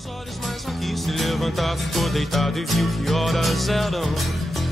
os olhos, mas quis se levantar. Ficou deitado e viu que horas eram.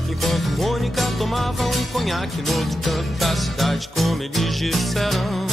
Enquanto Mônica tomava um conhaque no outro canto da cidade, como eles disseram.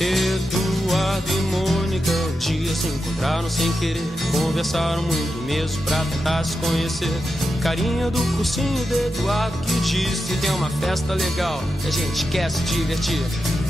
Eduardo e Mônica um dia se encontraram sem querer. Conversaram muito mesmo pra tentar se conhecer. Carinha do cursinho de Eduardo que disse: Tem uma festa legal, a gente quer se divertir.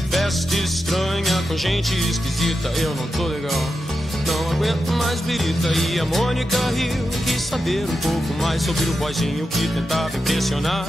Festa estranha com gente esquisita, eu não tô legal. Não aguento mais birita e a Mônica riu. Quis saber um pouco mais sobre o boizinho que tentava impressionar.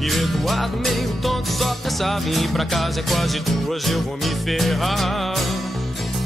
E o Eduardo, meio tonto, só pensava em ir pra casa. É quase duas, eu vou me ferrar.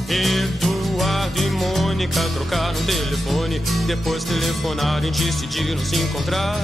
Eduardo e Mônica trocaram telefone. Depois telefonaram e decidiram se encontrar.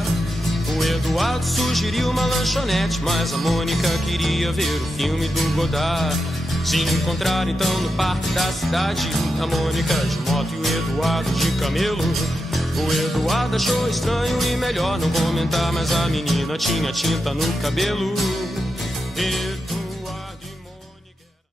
O Eduardo sugeriu uma lanchonete, mas a Mônica queria ver o filme do Godard. Se encontraram então no parque da cidade. A Mônica de moto e o Eduardo de camelo. O Eduardo achou estranho e melhor não comentar, mas a menina tinha tinta no cabelo. Edu